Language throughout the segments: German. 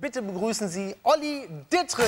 Bitte begrüßen Sie Olli Dittrich.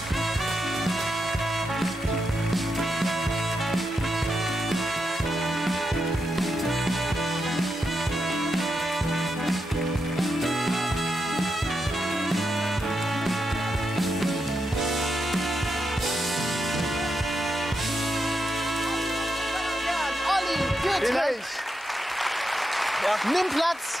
Nimm Platz.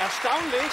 Erstaunlich,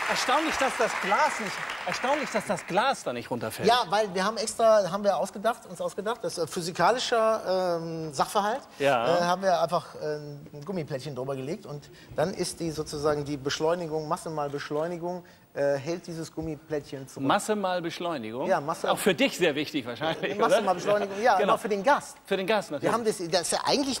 erstaunlich, dass das Glas nicht, erstaunlich, dass das Glas da nicht runterfällt. Ja, weil wir haben extra, haben wir ausgedacht, uns ausgedacht, das ist ein physikalischer ähm, Sachverhalt. Ja. Äh, haben wir einfach äh, ein Gummiplättchen drüber gelegt und dann ist die sozusagen die Beschleunigung, Masse mal Beschleunigung, äh, hält dieses Gummiplättchen zurück. Masse mal Beschleunigung. Ja, Masse- Auch für dich sehr wichtig wahrscheinlich. Masse oder? mal Beschleunigung, ja, genau. aber für den Gast. Für den Gast natürlich. Wir haben das, das, ja eigentlich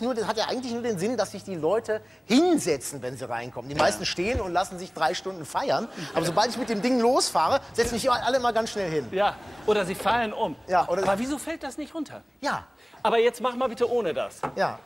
nur, das hat ja eigentlich nur den Sinn, dass sich die Leute hinsetzen, wenn sie reinkommen. Die meisten stehen und lassen sich drei Stunden feiern. Aber sobald ich mit dem Ding losfahre, setzen sich alle mal ganz schnell hin. ja, oder sie fallen um. Ja, oder- Aber wieso fällt das nicht runter? Ja, Aber jetzt mach mal bitte ohne das. ja.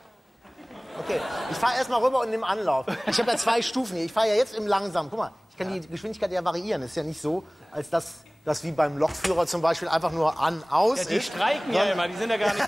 Okay, ich fahre erst mal rüber und nehme Anlauf. Ich habe ja zwei Stufen hier. Ich fahre ja jetzt im Langsam. Guck mal, ich kann die Geschwindigkeit ja variieren. Ist ja nicht so, als dass das wie beim Lochführer zum Beispiel einfach nur an, aus Ja, die ist. streiken ja immer, die sind ja gar nicht.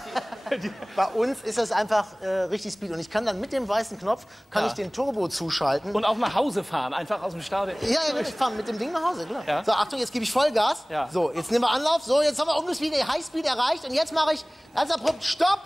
Bei uns ist das einfach äh, richtig Speed. Und ich kann dann mit dem weißen Knopf, kann Ja. ich den Turbo zuschalten. und auch nach Hause fahren, einfach aus dem Stadion. Ja, ja, ich fahre mit dem Ding nach Hause, klar. Ja. So, Achtung, jetzt gebe ich Vollgas. Ja. So, jetzt nehmen wir Anlauf. So, jetzt haben wir Umgespeed, Highspeed erreicht. Und jetzt mache ich ganz abrupt Stopp.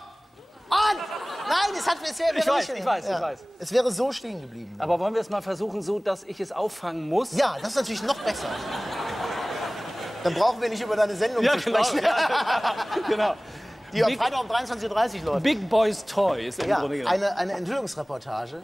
Und! Nein, es, hat, es wäre Ich weiß, ich weiß, ich weiß. Es wäre so stehen geblieben. Aber wollen wir es mal versuchen, so dass ich es auffangen muss? Ja, das ist natürlich noch besser. Dann brauchen wir nicht über deine Sendung zu sprechen, Ja, genau. die am Big, Freitag um 23.30 Uhr läuft. Big Boys Toys im Ja, Grunde genommen. eine, eine Enthüllungsreportage.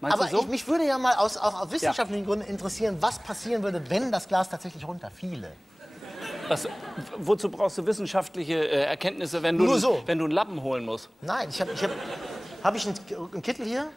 Meinst Aber so? ich, mich würde ja mal aus, auch aus wissenschaftlichen Gründen interessieren, was passieren würde, wenn das Glas tatsächlich runterfiele. Was, wozu brauchst du wissenschaftliche äh, Erkenntnisse, wenn du, so. wenn du einen Lappen holen musst? Nein, ich habe ich hab, hab ich einen, einen Kittel hier?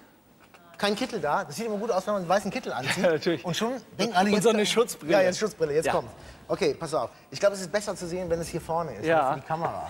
Kein Kittel da. Das sieht immer gut aus, wenn man einen weißen Kittel anzieht. Ja, natürlich. Und schon denken alle Und jetzt. so eine Schutzbrille. Ja, jetzt Schutzbrille, jetzt Ja. kommt. Okay, pass auf. Ich glaube, es ist besser zu sehen, wenn es hier vorne ist, Ja. für die Kamera.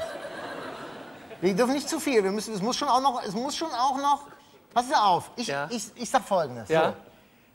Wir dürfen nicht zu viel. Wir müssen, es muss schon auch noch. Es muss schon auch noch pass auf. Ich, Ja. ich, ich sag Folgendes. Ja. So.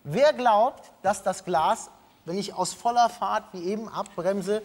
Wer glaubt, dass das Glas, wenn ich aus voller Fahrt wie eben abbremse,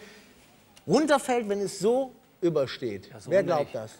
runterfällt, wenn es so übersteht? so Wer nicht. glaubt das?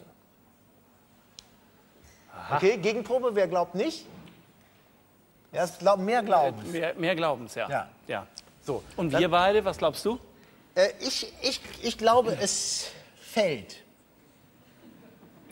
Okay, Gegenprobe, wer glaubt nicht? Ja, es glauben mehr glauben. Mehr, mehr Glaubens, ja. Ja. ja. So. Und wir beide, was glaubst du? Äh, ich, ich, ich glaube, es fällt.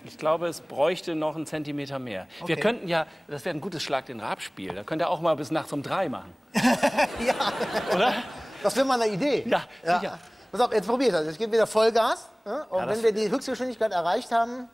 Ich glaube, es bräuchte noch einen Zentimeter mehr. Wir Okay. könnten ja, das wäre ein gutes Schlag den Rabspiel. Da könnt ihr auch mal bis nachts um drei machen. Ja, Oder? das wäre mal eine Idee. Ja, sicher. Pass auf, jetzt probiert das. Jetzt geht wieder Vollgas. Ja? Und Ja, wenn wir die Höchstgeschwindigkeit erreicht haben,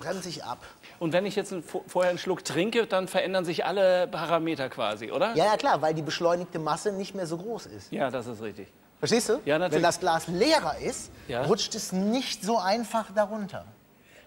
bremse ich ab. Und wenn ich jetzt vorher einen Schluck trinke, dann verändern sich alle Parameter quasi, oder? Ja, ja, klar, weil die beschleunigte Masse nicht mehr so groß ist. Ja, das ist richtig. Verstehst du? Ja, natürlich. Wenn das Glas leerer ist, Ja. rutscht es nicht so einfach darunter.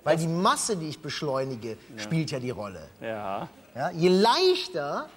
Weil die Masse, die ich beschleunige, spielt ja die Rolle. Ja. Ja? Je leichter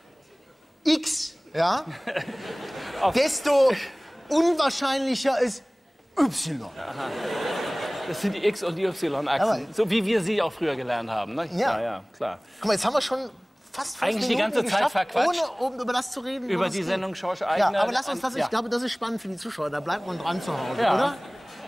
x, ja, desto unwahrscheinlicher ist y. Das sind die X- und die Y-Achsen. So wie wir sie auch früher gelernt haben. Ne? Ja. ja, klar. Guck mal, jetzt haben wir schon fast fünf Eigentlich die Minuten ganze Zeit verquatscht. ohne um über das zu reden. Über die Sendung. Schorsch Ja, Eigner. aber lass uns das, Ja. ich glaube, das ist spannend für die Zuschauer. Da bleibt man dran zu Hause, Ja. oder?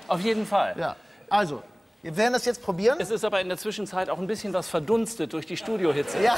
Auf jeden Fall. Ja. Also, wir werden das jetzt probieren. Es ist aber in der Zwischenzeit auch ein bisschen was verdunstet durch die Studiohitze. Ja,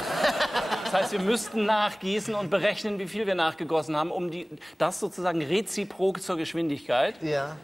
Das heißt, wir müssten nachgießen und berechnen, wie viel wir nachgegossen haben, um die, das sozusagen reziprok zur Geschwindigkeit. ja.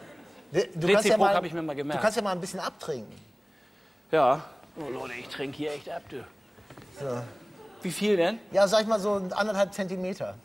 Du kannst ja mal, ich mir mal gemerkt. Du kannst ja mal ein bisschen abtrinken. Ja. Oh Leute, ich trinke hier echt ab, du. Wie viel denn? Ja, sag ich mal so anderthalb Zentimeter.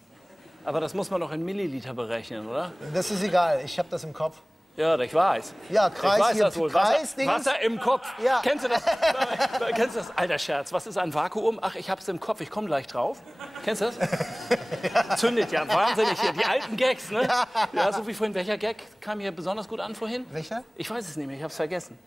Aber das muss man doch in Milliliter berechnen, oder? Das ist egal, ich habe das im Kopf. Ja, ich weiß. Ja, ich Kreis weiß hier, das wohl. Kreis, Wasser. Wasser im Kopf. Ja. Kennst du das? Kennst du das? Alter Scherz, was ist ein Vakuum? Ach, ich hab's im Kopf, ich komme gleich drauf. Kennst du das? Zündet ja wahnsinnig hier. Die alten Gags, ne? Ja, so wie vorhin. Welcher Gag kam hier besonders gut an vorhin? Welcher? Ich weiß es nicht mehr, ich hab's vergessen.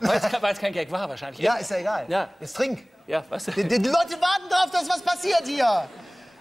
Weil es, kein Gag war wahrscheinlich. Ja, ist ja egal. Ja. Jetzt trink. Ja, weißt du? Die, die Leute warten drauf, dass was passiert hier.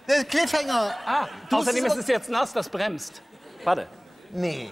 Der Cliffhanger. Ah, Du außerdem ist es jetzt nass, das bremst. Warte. Nee.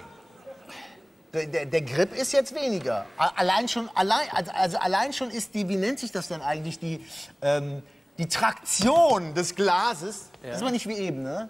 Der, der, der Grip ist jetzt weniger. Allein schon, allein, also, also allein schon ist die, wie nennt sich das denn eigentlich, die, ähm, die Traktion des Glases. Das ist aber nicht wie eben, ne?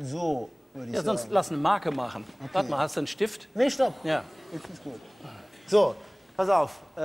So, würde ich Ja, sonst sagen. lass eine Marke machen. Warte mal, hast du einen Stift? Nee, stopp. Ja. Jetzt ist gut. So, pass auf, äh,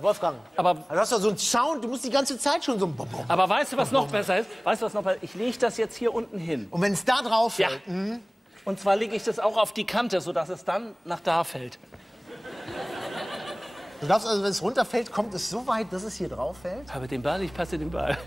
Wolfgang. Aber- du hast doch so einen Sound, du musst die ganze Zeit schon so ein. Aber weißt du, was noch besser ist? Weißt du, was noch besser ist? Ich lege das jetzt hier unten hin. Und wenn es da drauf Ja. Und zwar lege ich das auch auf die Kante, sodass es dann nach da fällt. du darfst also, wenn es runterfällt, kommt es so weit, dass es hier drauf fällt. Aber den Ball, ich passe den Ball.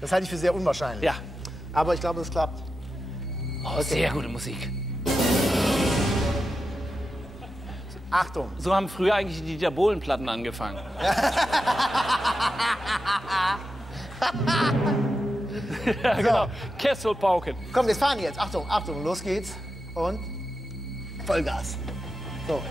Das halte ich für sehr unwahrscheinlich. Ja. Aber ich glaube, es klappt. Oh, sehr gute Musik. Achtung. So haben früher eigentlich die Dieter Bohlen-Platten angefangen. ja, genau. Kesselpauken. Komm, wir fahren jetzt. Achtung, Achtung, los geht's. Und Vollgas. So,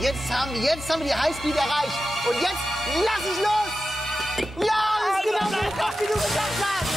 jetzt haben, wir- jetzt haben wir die Highspeed erreicht. Und jetzt lass ich los. Ja, das ist genau so gekommen, wie du gesagt hast.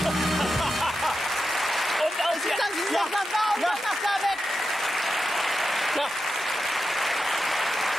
Und aus Dann ist das nach da und dann nach da weg. Ja.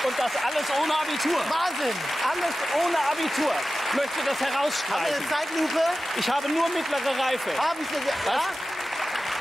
Und das alles ohne Abitur. Wahnsinn. Alles ohne Abitur. Möchte das Haben wir herausstreichen. eine Zeitlupe? Ich habe nur mittlere Reife. Haben wir eine, ja?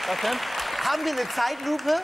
Was denn? Haben wir eine Zeitlupe?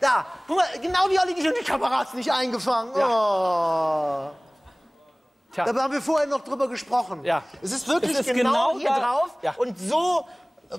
Da, guck mal, genau die Olli, die und die Kamera hat's nicht eingefangen. Oh. Tja. Da haben wir vorher noch drüber gesprochen. Ja. Es ist wirklich Es ist genau, genau hier drauf Ja. und so äh,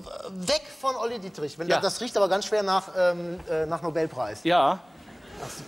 weg von Olli Dietrich. Wenn Ja. das riecht aber ganz schwer nach, ähm, äh, nach Nobelpreis. Ja.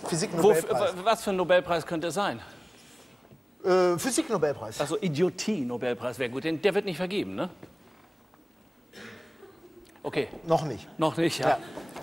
Physik-Nobelpreis. was für ein Nobelpreis könnte es sein? Äh, Physik-Nobelpreis. Also Idiotie-Nobelpreis wäre gut, denn der wird nicht vergeben, ne? Okay, Noch nicht. noch nicht, ja. Ja.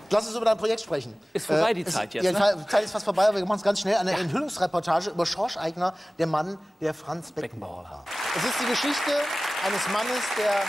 Lass uns über dein Projekt sprechen. Ist vorbei, die es- Zeit jetzt, Ja, ne? die Zeit ist fast vorbei, aber wir machen es ganz schnell. Eine Enthüllungsreportage über Schorsch Eigner, der Mann, der Franz Beckenbauer war. Es ist die Geschichte eines Mannes, der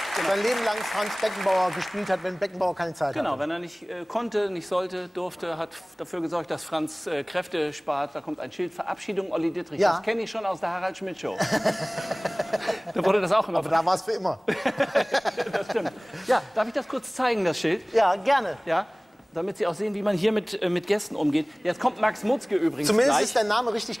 sein Leben lang Franz Beckenbauer gespielt hat, wenn Beckenbauer keine Zeit Genau, hatte. wenn er nicht äh, konnte, nicht sollte, durfte, hat dafür gesorgt, dass Franz äh, Kräfte spart. Da kommt ein Schild, Verabschiedung Olli Dittrich. Ja. Das kenne ich schon aus der Harald Schmidt Show. da wurde das auch immer Aber da war es für immer. Das stimmt. Ja, darf ich das kurz zeigen, das Schild? Ja, gerne. Ja, damit Sie auch sehen, wie man hier mit, äh, mit Gästen umgeht. Jetzt kommt Max Mutzke übrigens Zumindest gleich. ist dein Name richtig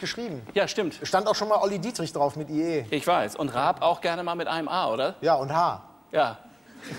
geschrieben. ja, stimmt. Stand auch schon mal Olli Dietrich drauf mit IE. Ich weiß. Und Raab auch gerne mal mit einem A, oder? Ja, und H. Ja.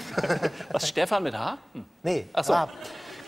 Was, Stefan mit H? Hm. Nee, Ach so. Raab.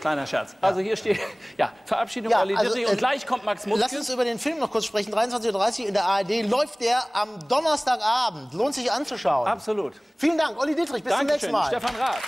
Kleiner Scherz. Also hier steht, ja, Verabschiedung Ja, Olli also, Dittrich. äh, Und gleich kommt Max Lass Mutzke. uns über den Film noch kurz sprechen. 23.30 Uhr in der ARD läuft der am Donnerstagabend. Lohnt sich anzuschauen. Absolut. Vielen Dank, Olli Dietrich. Bis zum nächsten Dankeschön. Mal. Stefan Raab.